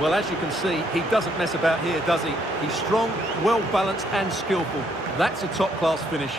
Well, as you can see, he doesn't mess about here, does he? He's strong, well-balanced and skillful. That's a top-class finish.